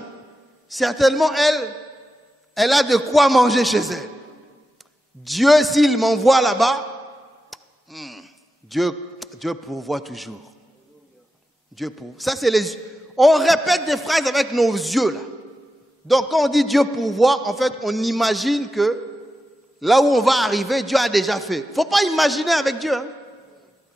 Certainement, elle, elle a de quoi manger chez elle. Dieu, s'il m'envoie là-bas, hmm, Dieu, Dieu pourvoit toujours. Dieu pourvoit. Ça, c'est les. On répète des phrases avec nos yeux, là. Donc, quand on dit Dieu pourvoit, en fait, on imagine que là où on va arriver, Dieu a déjà fait. Il faut pas imaginer avec Dieu. Hein.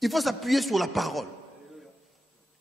Il faut s'appuyer sur la parole.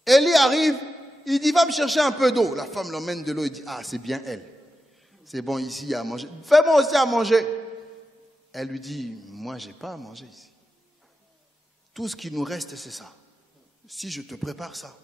Élie arrive, il dit, va me chercher un peu d'eau. La femme l'emmène de l'eau, il dit, ah, c'est bien elle. C'est bon, ici, à manger. Fais-moi aussi à manger. Elle lui dit, moi, je n'ai pas à manger ici. Tout ce qui nous reste, c'est ça. Si je te prépare ça,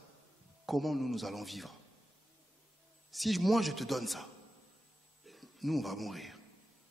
comment nous, nous allons vivre? Si moi, je te donne ça, nous, on va mourir.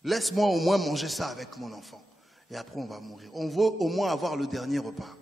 Laisse-moi au moins manger ça avec mon enfant. Et après, on va mourir. On veut au moins avoir le dernier repas.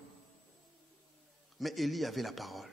Mais Élie avait la parole.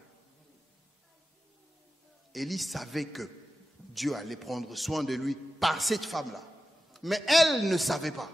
Élie savait que Dieu allait prendre soin de lui par cette femme-là. Mais elle ne savait pas.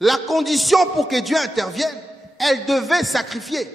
La condition pour que Dieu intervienne, elle devait sacrifier.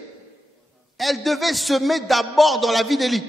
Elle devait semer d'abord dans la vie d'Élie.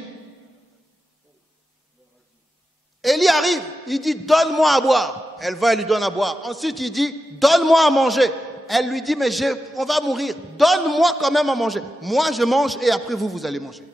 Élie arrive, il dit Donne-moi à boire. Elle va, elle lui donne à boire. Ensuite, il dit Donne-moi à manger. Elle lui dit Mais on va mourir. Donne-moi quand même à manger. Moi, je mange et après vous, vous allez manger.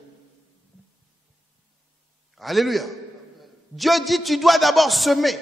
Alléluia. Dieu dit, tu dois d'abord semer.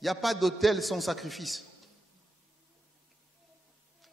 Il n'y a pas d'autel sans sacrifice.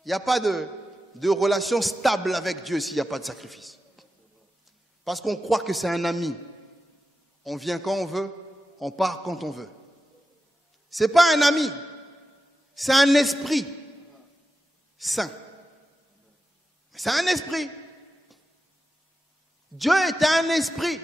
Il n'y a pas de relation stable avec Dieu s'il n'y a pas de sacrifice. Parce qu'on croit que c'est un ami. On vient quand on veut, on part quand on veut. Ce n'est pas un ami, c'est un esprit saint. C'est un esprit. Dieu est un esprit.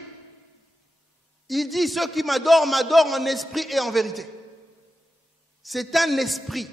Il dit, ceux qui m'adorent, m'adorent en esprit et en vérité. C'est un esprit.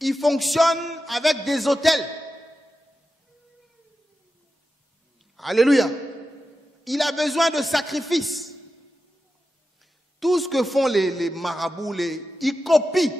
Il fonctionne avec des hôtels. Alléluia. Il a besoin de sacrifices. Tout ce que font les, marabouts, ils copient.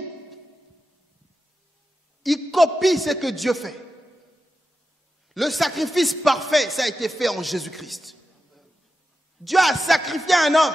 Ils copient ce que Dieu fait. Le sacrifice parfait, ça a été fait en Jésus-Christ. Dieu a sacrifié un homme.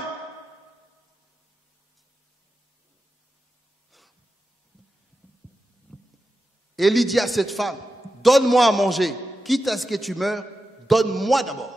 Élie dit à cette femme, donne-moi à manger, quitte à ce que tu meurs, donne-moi d'abord.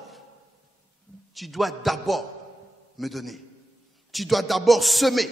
Tu dois d'abord me donner. Tu dois d'abord semer.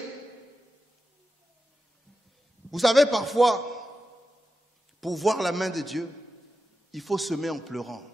Vous savez, parfois, pour voir la main de Dieu, il faut semer en pleurant.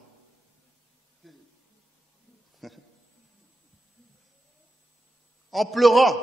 en pleurant.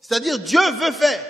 C'est-à-dire Dieu veut faire,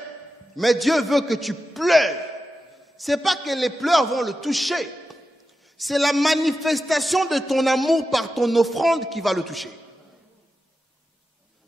mais Dieu veut que tu pleures. C'est pas que les pleurs vont le toucher. C'est la manifestation de ton amour par ton offrande qui va le toucher.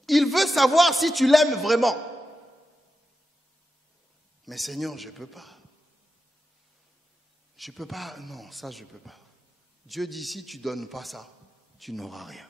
Il veut savoir si tu l'aimes vraiment. Mais Seigneur, je ne peux pas. Je ne peux pas, non, ça je ne peux pas. Dieu dit, si tu ne donnes pas ça, tu n'auras rien.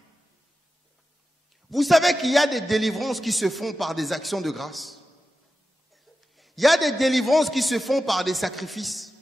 Vous savez qu'il y a des délivrances qui se font par des actions de grâce. Il y a des délivrances qui se font par des sacrifices.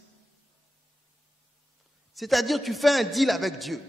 C'est-à-dire, tu fais un deal avec Dieu.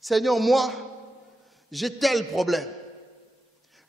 Seigneur, moi, j'ai tel problème.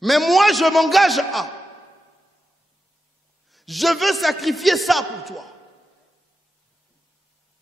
Mais moi, je m'engage à. Je veux sacrifier ça pour toi.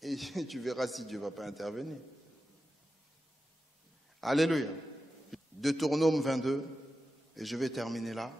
Et tu verras si Dieu ne va pas intervenir. Alléluia. Deutéronome 22, et je vais terminer là.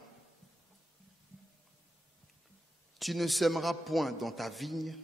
Tu ne sèmeras point dans ta vigne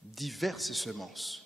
diverses semences,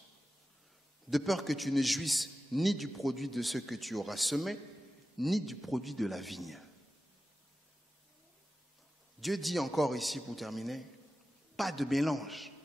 de peur que tu ne jouisses ni du produit de ce que tu auras semé, ni du produit de la vigne. Dieu dit encore ici pour terminer, pas de mélange.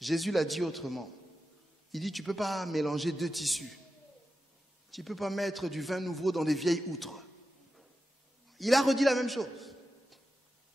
Jésus l'a dit autrement. Il dit, tu ne peux pas mélanger deux tissus. Tu ne peux pas mettre du vin nouveau dans des vieilles outres. Il a redit la même chose.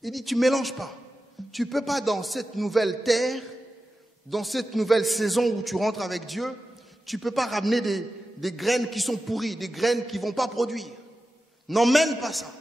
Il dit, tu ne mélanges pas. Tu ne peux pas dans cette nouvelle terre, dans cette nouvelle saison où tu rentres avec Dieu, tu ne peux pas ramener des, graines qui sont pourries, des graines qui ne vont pas produire. N'emmène pas ça.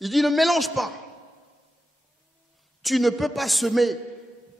Il dit, ne mélange pas. Tu ne peux pas semer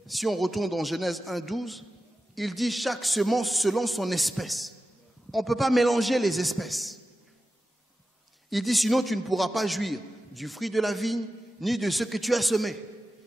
si on retourne dans Genèse 1.12, il dit chaque semence selon son espèce. On ne peut pas mélanger les espèces. Il dit sinon tu ne pourras pas jouir du fruit de la vigne, ni de ce que tu as semé.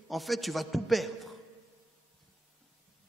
En fait, tu vas tout perdre.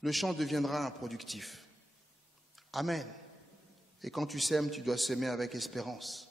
Le champ deviendra improductif. Amen. Et quand tu sèmes, tu dois semer avec espérance.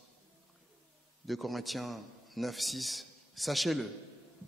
De Corinthiens 9, 6. Sachez-le,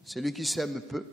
celui qui sème peu,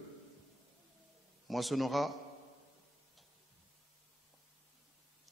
moissonnera,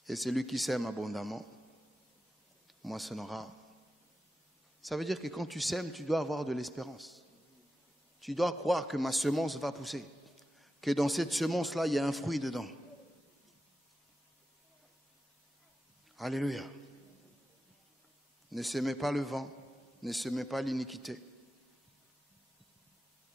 et celui qui sème abondamment, moissonnera. Ça veut dire que quand tu sèmes, tu dois avoir de l'espérance. Tu dois croire que ma semence va pousser, que dans cette semence-là, il y a un fruit dedans. Alléluia. Ne semez pas le vent, ne semez pas l'iniquité.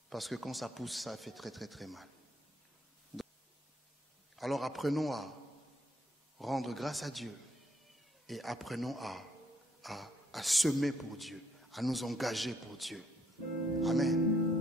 Parce que quand ça pousse, ça fait très très très mal. Alors apprenons à rendre grâce à Dieu et apprenons à, semer pour Dieu, à nous engager pour Dieu. Amen.